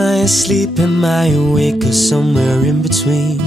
I asleep? Am I awake or somewhere in between?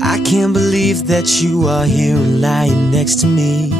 I can't believe that you are here and lying next to me.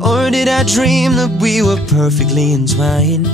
Or did I dream that we were perfectly entwined?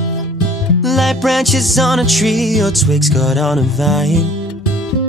Like branches on a tree or twigs caught on a vine.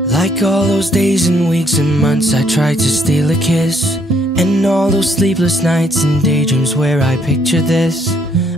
Like all those days and weeks and months I tried to steal a kiss. And all those sleepless nights and daydreams where I picture this.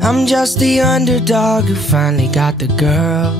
I'm just the underdog who finally got the girl.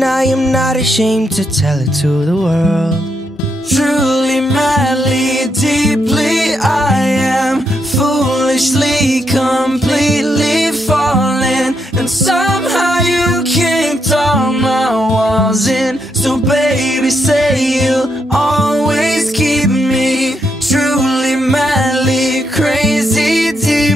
And I am not ashamed to tell it to the world. Truly, madly, deeply, I am foolishly, completely falling. And somehow you kicked all my walls in. So, baby, say you'll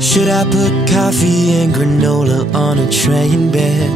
Should I put coffee and granola on a tray in bed?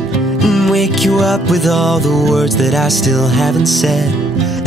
And wake you up with all the words that I still haven't said?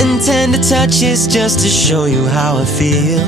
And tender touches just to show you how I feel?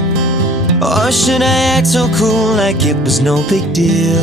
Or should I act so cool like it was no big deal?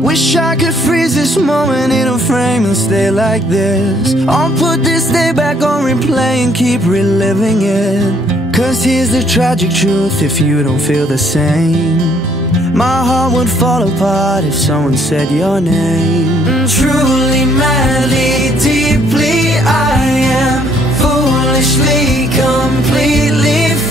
Wish I could freeze this moment in a frame and stay like this. Or put this day back on replay and keep reliving it. Cause here's the tragic truth if you don't feel the same. My heart would fall apart if someone said your name. Truly, madly,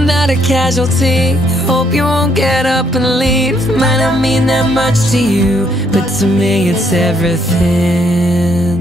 I'm not a casualty. Hope you won't get up and leave. Might not mean that much to you, but to me it's everything.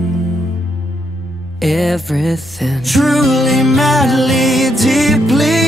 Everything. Truly, madly, deeply,